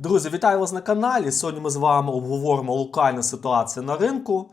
Друзі, вітаю вас на каналі. Сьогодні ми з вами обговоримо локальну ситуацію на ринку.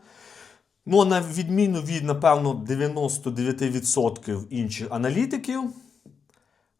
Ну, на відміну від, напевно, 99% інших аналітиків,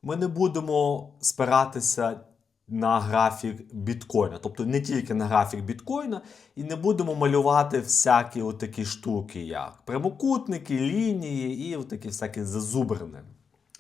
ми не будемо спиратися на графік біткоїна. Тобто не тільки на графік біткоїна, і не будемо малювати всякі отакі штуки, як прямокутники, лінії і такі всякі зазубрини.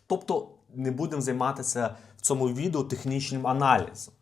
Тобто не будемо займатися в цьому відео технічним аналізом.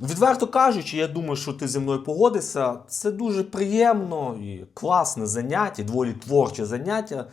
Відверто кажучи, я думаю, що ти зі мною погодишся. Це дуже приємно і класне заняття, доволі творче заняття.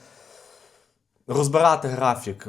Розбирати графік,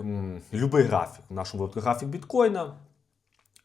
любий графік, в нашому випадку графік біткоїна,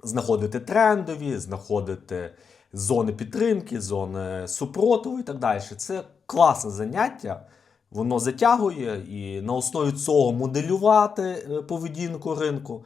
знаходити трендові, знаходити зони підтримки, зони супротиву і так далі. Це класне заняття. Воно затягує і на основі цього моделювати е, поведінку ринку.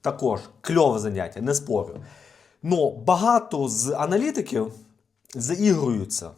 Також кльове заняття, не спорю. Ну, багато з аналітиків заігруються,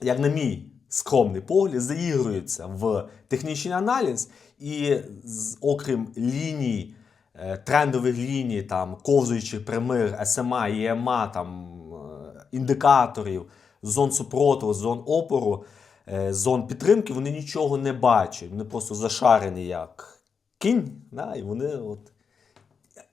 як на мій скромний погляд, заігруються в технічний аналіз, і окрім ліній, е, трендових ліній, там, ковзуючих прямих, SMA, EMA, там, е, індикаторів, зон супротиву, зон опору, е, зон підтримки, вони нічого не бачать. Вони просто зашарені як кінь, да, і вони от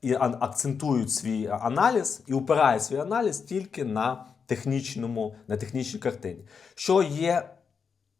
і акцентують свій аналіз і опирають свій аналіз тільки на технічному, на технічній картині. Що є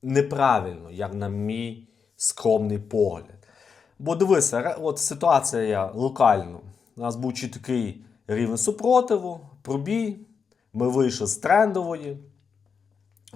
неправильно, як на мій скромний погляд. Бо дивися, от ситуація локально. У нас був чіткий рівень супротиву, пробій. Ми вийшли з трендової.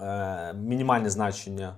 Е, мінімальне значення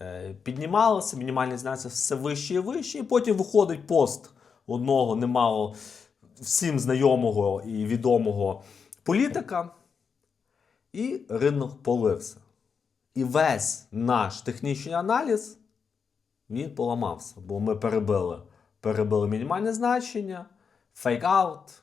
е, піднімалося, мінімальне значення все вище і вище, і потім виходить пост одного немало всім знайомого і відомого політика, і ринок полився. І весь наш технічний аналіз він поламався, бо ми перебили, перебили мінімальне значення, фейк-аут,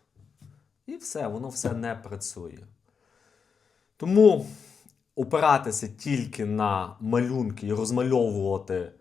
і все, воно все не працює. Тому опиратися тільки на малюнки і розмальовувати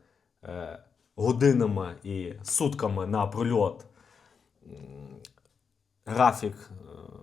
е, годинами і сутками на прольот графік е,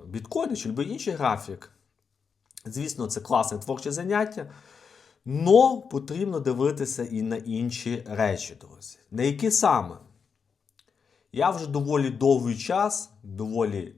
біткоїну чи будь інший графік. Звісно, це класне творче заняття. Но потрібно дивитися і на інші речі, друзі. На які саме? Я вже доволі довгий час, доволі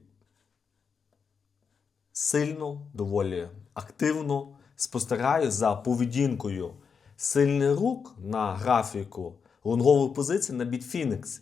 сильно, доволі активно спостерігаю за поведінкою сильних рук на графіку лонгової позиції на Bitfinex.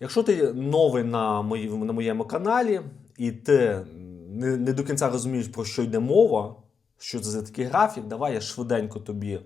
Якщо ти новий на, мої, на моєму каналі і ти не, не до кінця розумієш, про що йде мова, що це за такий графік, давай я швиденько тобі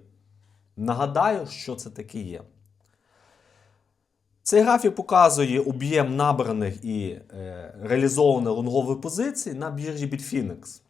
нагадаю, що це таке є. Цей графік показує об'єм набраних і е, реалізованих лонгових позицій на біржі Bitfinex.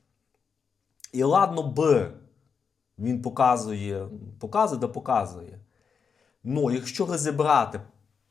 І ладно би він показує, показує да показує. Ну, якщо розібрати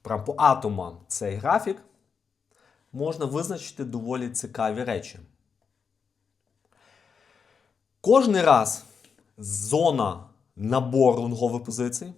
прям по атомам цей графік, можна визначити доволі цікаві речі. Кожний раз зона набору лонгових позицій,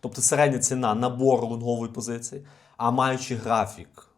тобто середня ціна набору лонгової позиції, а маючи графік,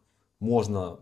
можна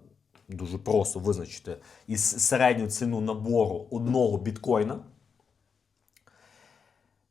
дуже просто визначити і середню ціну набору одного біткоїна,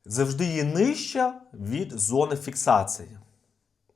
завжди є нижча від зони фіксації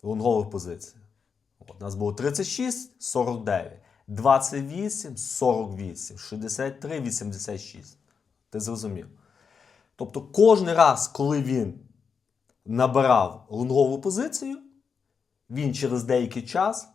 лонгових позицій. У нас було 36, 49, 28, 48, 63, 86. Ти зрозумів? Тобто кожен раз, коли він набирав лонгову позицію, він через деякий час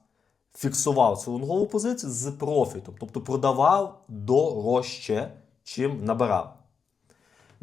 фіксував цю лонгову позицію з профітом, тобто продавав дорожче, чим набирав.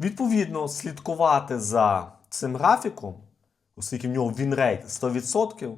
Відповідно, слідкувати за цим графіком, оскільки в нього вінрейт 100%,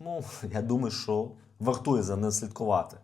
ну, я думаю, що вартує за ним слідкувати.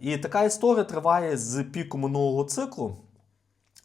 І така історія триває з піку минулого циклу.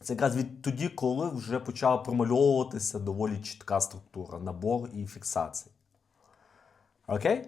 Це якраз від тоді, коли вже почала промальовуватися доволі чітка структура набору і фіксації. Окей?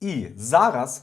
І зараз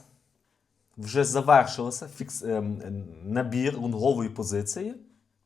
вже завершився фікс... ем, набір лонгової позиції.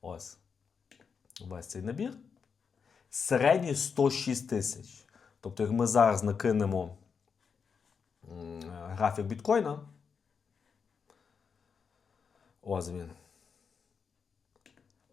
Ось. Весь цей набір. Середній 106 тисяч. Тобто, як ми зараз накинемо графік біткоїна, Ось він.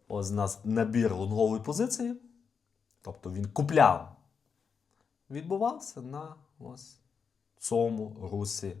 Ось у нас набір лонгової позиції. Тобто він купляв. Відбувався на ось цьому русі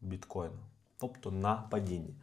біткоїна. Тобто на падінні.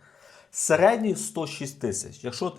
Середній 106 тисяч. Якщо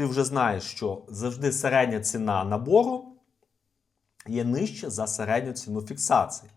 ти вже знаєш, що завжди середня ціна набору є нижче за середню ціну фіксації.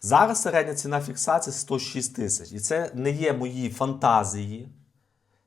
Зараз середня ціна фіксації 106 тисяч. І це не є мої фантазії,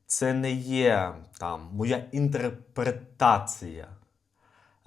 це не є там, моя інтерпретація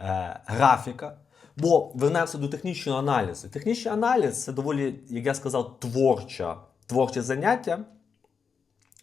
е, графіка. Бо вернемося до технічного аналізу. Технічний аналіз це доволі, як я сказав, творча, творче заняття.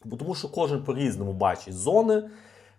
Бо тому що кожен по-різному бачить зони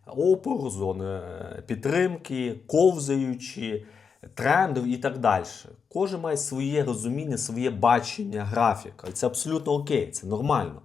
опору, зони е, підтримки, ковзаючі, трендів і так далі. Кожен має своє розуміння, своє бачення графіка. І це абсолютно окей, це нормально.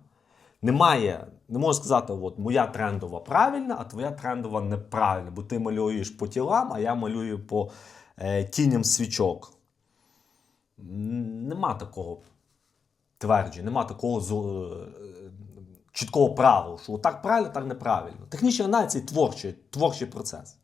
Немає, не можна сказати, от моя трендова правильна, а твоя трендова неправильна, бо ти малюєш по тілам, а я малюю по е, тіням свічок. Нема такого твердження, нема такого е, чіткого правила, що так правильно, так неправильно. Технічний аналіз творчий, творчий процес.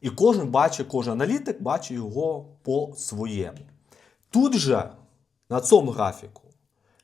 І кожен бачить, кожен аналітик бачить його по-своєму. Тут же, на цьому графіку,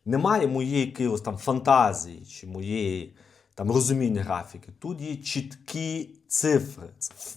немає моєї якоїсь там фантазії чи моєї там розуміння графіки. Тут є чіткі цифри,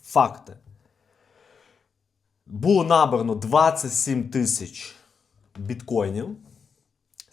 факти. Було набрано 27 тисяч біткоїнів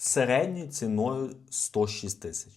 середньою ціною 106 тисяч.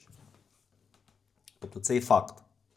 Тобто це і факт.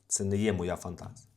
Це не є моя фантазія.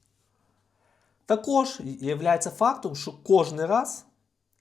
Також є фактом, що кожен раз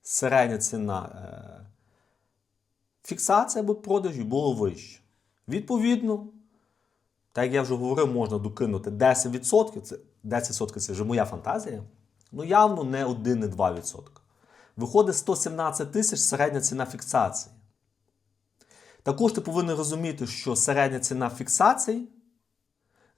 середня ціна е, фіксації або продажі було вище. Відповідно, так як я вже говорив, можна докинути 10%. Це, 10% це вже моя фантазія. Ну, явно не 1-2%. Виходить 117 тисяч середня ціна фіксації. Також ти повинен розуміти, що середня ціна фіксації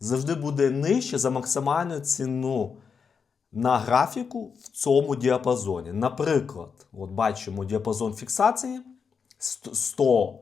завжди буде нижче за максимальну ціну на графіку в цьому діапазоні. Наприклад, от бачимо діапазон фіксації 100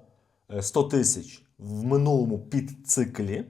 е, 100 тисяч в минулому підциклі.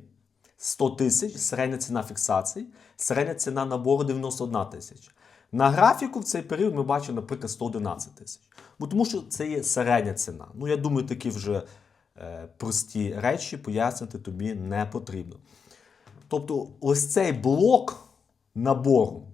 100 тисяч середня ціна фіксації, середня ціна набору 91 тисяча. На графіку в цей період ми бачимо, наприклад, 111 тисяч. Бо тому що це є середня ціна. Ну, я думаю, такі вже е, прості речі пояснити тобі не потрібно. Тобто, ось цей блок набору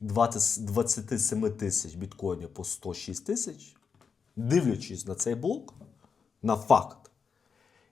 20, 27 тисяч біткоїнів по 106 тисяч, дивлячись на цей блок, на факт,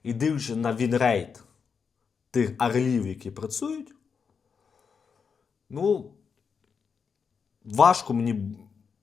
і дивлячись на вінрейт тих арлів, які працюють, ну, важко мені,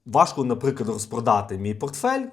важко, наприклад, розпродати мій портфель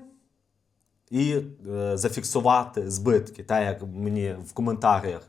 і е, зафіксувати збитки. Так як мені в коментарях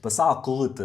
писав, коли ти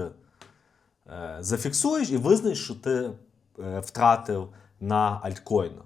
е, зафіксуєш і визнаєш, що ти е, втратив на альткоїнах.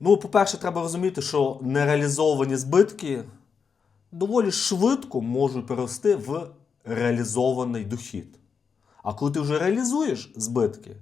Ну, по-перше, треба розуміти, що нереалізовані збитки доволі швидко можуть перерости в реалізований дохід. А коли ти вже реалізуєш збитки,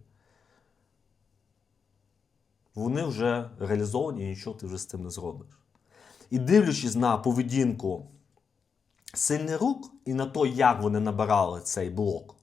вони вже реалізовані і нічого ти вже з цим не зробиш. І дивлячись на поведінку сильних рук і на те, як вони набирали цей блок,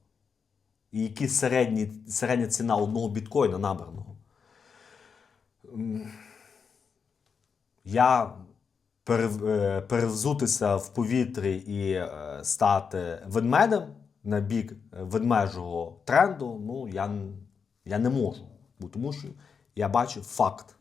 і які середні, середня ціна одного біткоїна набраного, я е, перевзутися в повітрі і е, стати ведмедем на бік е, ведмежого тренду, ну, я, я не можу. Бо тому що я бачу факт.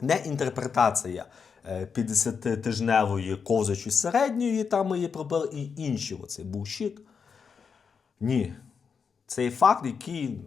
Не інтерпретація е, 50-тижневої ковзачої середньої, там її пробили, і інші оцей бушіт. Ні. Це є факт, який,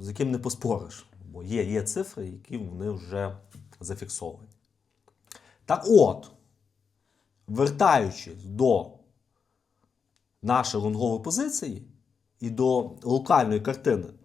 з яким не поспориш. Бо є, є цифри, які вони вже зафіксовані. Так от, вертаючись до нашої лонгової позиції і до локальної картини, е,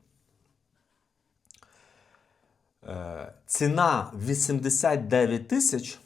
ціна 89 тисяч.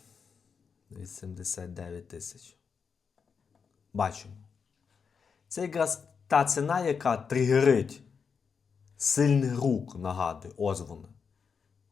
89 тисяч. Бачимо. Це якраз та ціна, яка тригерить сильних рук, нагадую. Ось вони.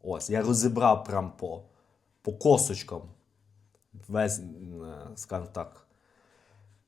Ось, я розібрав прям по, по косочкам весь, е, скажімо так,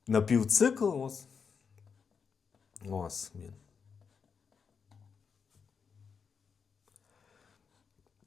напівцикл. Ось. Ось він.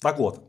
Так от.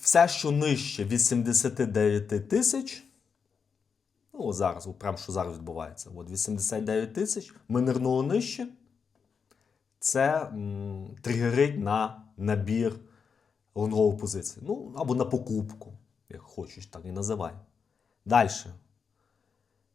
Все, що нижче 89 тисяч. Ну, зараз, прямо що зараз відбувається. От 89 тисяч. Ми нирнули нижче. Це м, тригерить на набір лонгової позиції. Ну, або на покупку, як хочеш, так і називай. Далі.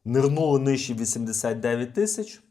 Нирнули нижче 89 тисяч.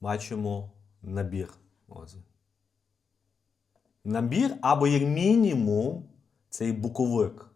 Бачимо набір. Ось. Набір або як мінімум цей буковик,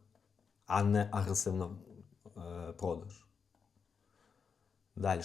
а не агресивна е, продаж. Далі.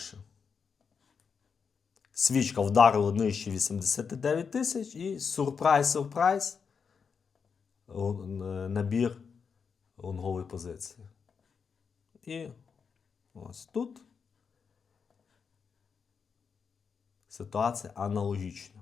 Свічка вдарила нижче 89 тисяч і сюрприз, сюрприз. е, Набір лонгової позиції. І ось тут ситуація аналогічна.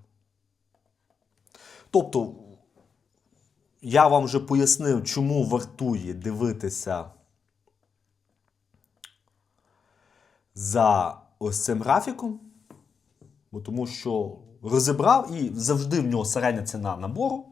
Тобто, я вам вже пояснив, чому вартує дивитися за ось цим графіком. Бо тому що розібрав і завжди в нього середня ціна набору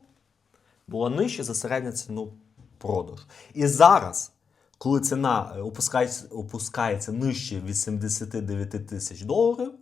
була нижча за середню ціну продажу. І зараз, коли ціна е, опускається, опускається нижче 89 тисяч доларів,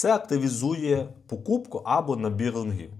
це активізує покупку або набір лонгів.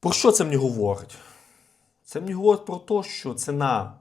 Про що це мені говорить? Це мені говорить про те, що ціна,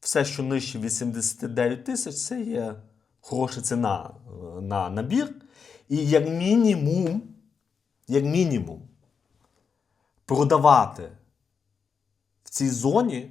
все, що нижче 89 тисяч, це є хороша ціна е, на набір. І як мінімум, як мінімум, продавати в цій зоні,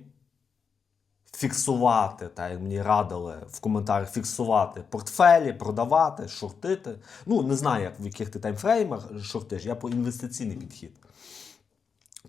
фіксувати, так як мені радили в коментарях, фіксувати портфелі, продавати, шортити. Ну, не знаю, як в яких ти таймфреймах шортиш, я по інвестиційний підхід.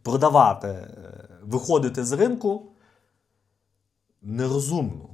Продавати, е, виходити з ринку нерозумно,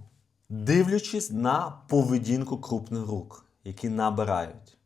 дивлячись на поведінку крупних рук, які набирають.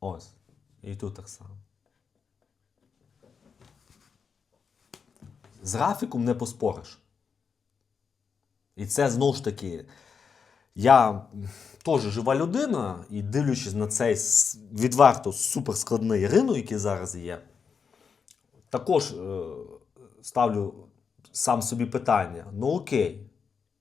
Ось. І тут так само. З графіком не поспориш. І це знову ж таки. Я теж жива людина, і дивлячись на цей відверто суперскладний ринок, який зараз є, також е, ставлю сам собі питання: ну окей,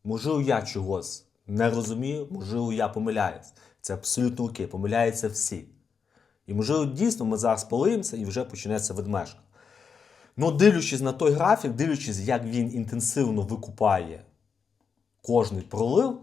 можливо, я чогось не розумію, можливо, я помиляюсь. Це абсолютно окей, помиляються всі. І можливо, дійсно ми зараз полиємося і вже почнеться ведмежка. Ну, дивлячись на той графік, дивлячись, як він інтенсивно викупає кожний пролив,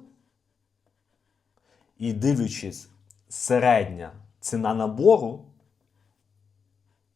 і дивлячись середня ціна набору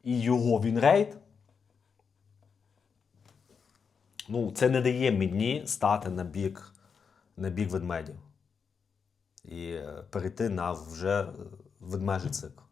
і його вінрейт, ну, це не дає мені стати на бік, на бік ведмедів і е, перейти на вже ведмежий цикл.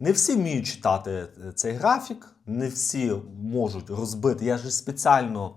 Не всі вміють читати е, цей графік, не всі можуть розбити. Я ж спеціально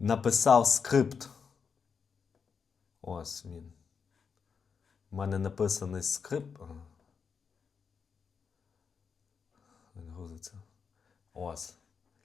написав скрипт. Ось він. У мене написаний скрипт. Грузиться. Ось.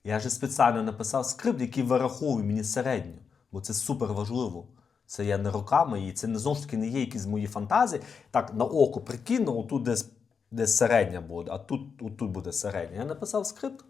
Я ж спеціально написав скрипт, який вираховує мені середню. Бо це супер важливо. Це я не роками, і це не знову ж таки не є якісь мої фантазії. Так, на око прикину, отут десь, десь середня буде, а тут, отут буде середня. Я написав скрипт.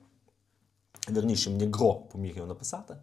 Вірніше, мені Гро поміг його написати.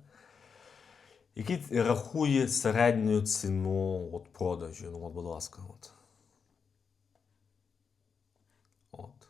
Який рахує середню ціну от продажу. Ну, от, будь ласка, от. От.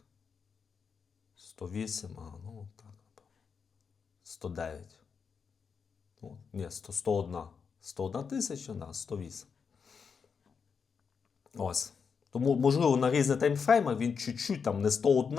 108, а, ну так. 109. Ну, ні, 100, 101. 101 тисяча, да, 108. Ось. Тому, можливо, на різних таймфреймах він чуть-чуть там не 101,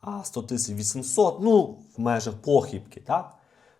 а 100 800, ну, в межах похибки, так?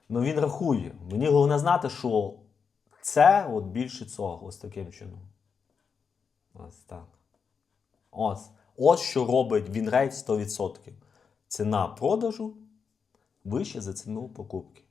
Ну він рахує. Мені головне знати, що це от більше цього, ось таким чином. Ось так. Ось. Ось що робить вінрейт 100%. Ціна продажу вище за ціну покупки.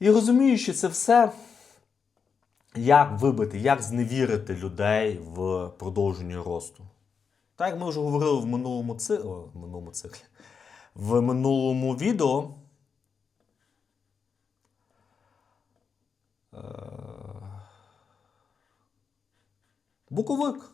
І розуміючи це все, як вибити, як зневірити людей в продовженні росту. Так як ми вже говорили в минулому, ци... О, в минулому циклі, в минулому відео. Е, Буковик.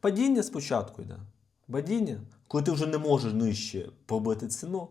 Падіння спочатку йде. Падіння. Коли ти вже не можеш нижче пробити ціну,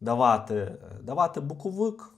давати, давати боковик,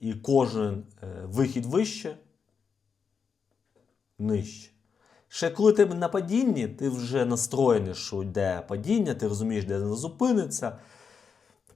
і кожен е, вихід вище, нижче. Ще коли ти на падінні, ти вже настроєний, що йде падіння, ти розумієш, де воно зупиниться.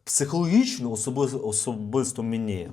Психологічно, особисто, особисто мені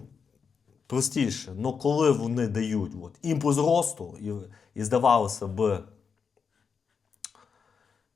простіше. але коли вони дають от, імпульс росту, і, і здавалося би.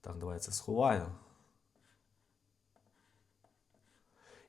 Так, давай це сховаю.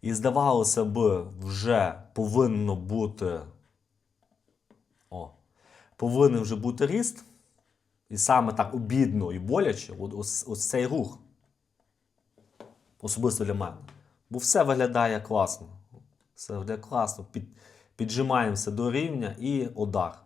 І здавалося б, вже повинно бути. Повинен вже бути ріст. І саме так обідно і боляче, ось, ось цей рух. Особисто для мене. Бо все виглядає класно. Все виглядає класно. Під, піджимаємося до рівня і удар.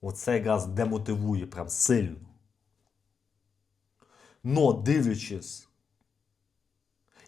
Оце якраз демотивує прям сильно. Но дивлячись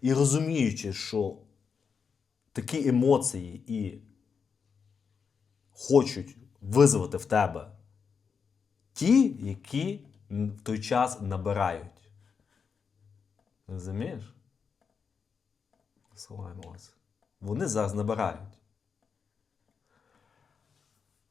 і розуміючи, що такі емоції і хочуть визвати в тебе ті, які в той час набирають. Розумієш? Слухаємо вас. Вони зараз набирають.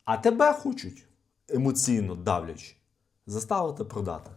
А тебе хочуть емоційно давлячи заставити продати.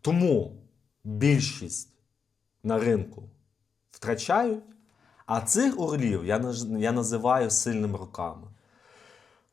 Тому більшість на ринку втрачають, а цих орлів я, я називаю сильними руками.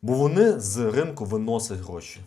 Бо вони з ринку виносять гроші.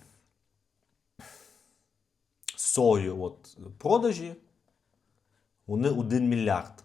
Цієї от продажі вони 1 мільярд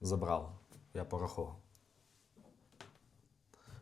забрали. Я порахував.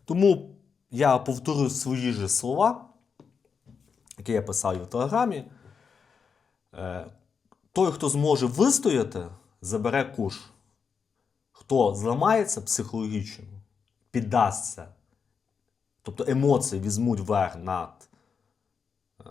Тому я повторю свої ж слова, які я писав в Телеграмі. Е, Той, хто зможе вистояти, забере куш. Хто зламається психологічно, піддасться. Тобто емоції візьмуть верх над е,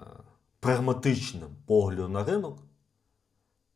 прагматичним поглядом на ринок,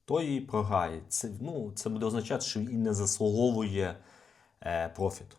той і програє. Це, ну, це буде означати, що він не заслуговує е, профіту.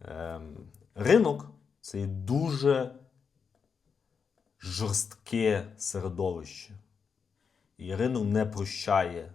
Ем, ринок це є дуже жорстке середовище. І ринок не прощає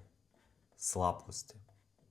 слабкості.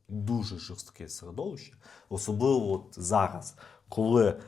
Дуже жорстке середовище. Особливо от зараз, коли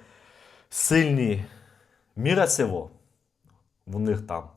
сильні міряцево, в них там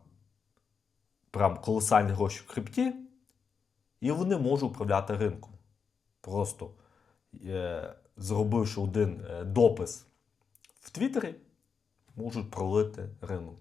прям колосальні гроші в крипті, і вони можуть управляти ринком. Просто е, зробивши один е, допис в Твіттері, можуть пролити ринок.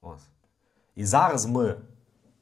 Ось. І зараз ми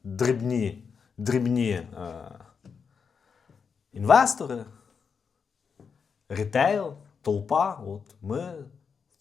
дрібні, дрібні е, інвестори, ретейл, толпа, от ми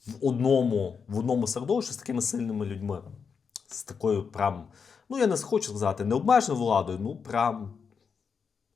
в одному, в одному середовищі з такими сильними людьми. З такою прям, ну я не хочу сказати, необмеженою владою, ну прям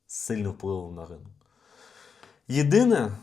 сильним впливом на ринок. Єдине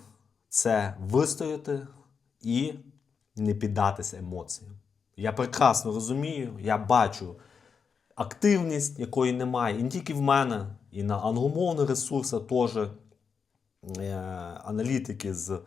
це вистояти і не піддатися емоціям. Я прекрасно розумію, я бачу активність, якої немає, і не тільки в мене, і на англомовних ресурсах теж е, аналітики з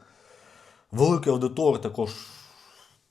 великої аудиторії також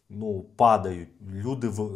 ну, падають. Люди в,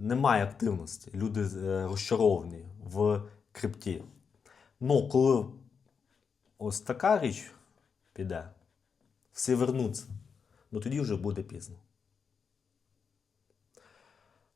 немає активності, люди е, розчаровані в крипті. Ну, коли ось така річ піде, всі вернуться, ну тоді вже буде пізно.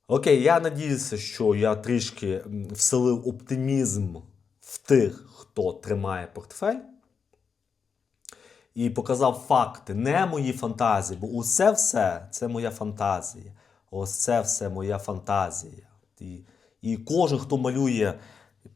Окей, я надіюся, що я трішки вселив оптимізм в тих, хто тримає портфель. І показав факти, не мої фантазії, бо усе все це моя фантазія. Ось це все моя фантазія. І, і кожен, хто малює,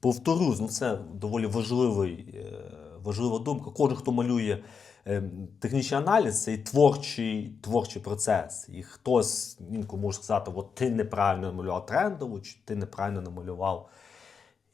повторюсь, ну це доволі важливий, е, важлива думка. Кожен, хто малює е, технічний аналіз, це і творчий, творчий процес. І хтось інколи може сказати, от ти неправильно намалював трендову, чи ти неправильно намалював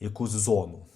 якусь зону.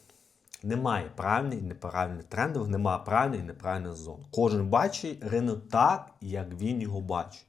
Немає правильних і неправильних трендів, немає правильних і неправильних зон. Кожен бачить ринок так, як він його бачить.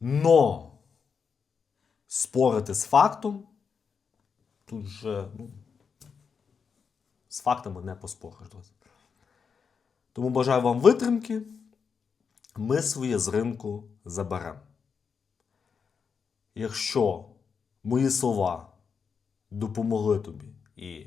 Но спорити з фактом. Тут вже ну, з фактами не поспориш. Тому бажаю вам витримки. Ми своє з ринку заберемо. Якщо мої слова допомогли тобі і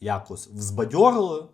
якось взбадьорили,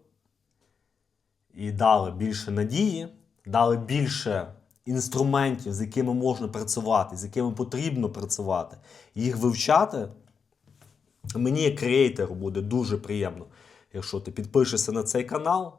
і дали більше надії, дали більше інструментів, з якими можна працювати, з якими потрібно працювати, їх вивчати. Мені, як креатору, буде дуже приємно, якщо ти підпишешся на цей канал,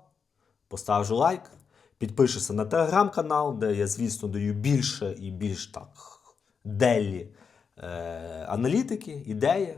поставиш лайк, підпишешся на телеграм-канал, де я, звісно, даю більше і більш так делі е, аналітики, ідеї.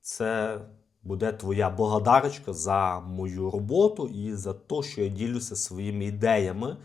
Це буде твоя благодарочка за мою роботу і за те, що я ділюся своїми ідеями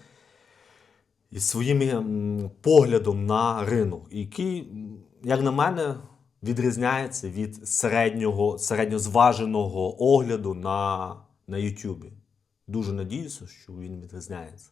і своїм поглядом на ринок, який, як на мене, відрізняється від середнього, середньозваженого огляду на, на YouTube. Дуже надіюся, що він відрізняється.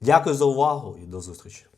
Дякую за увагу і до зустрічі.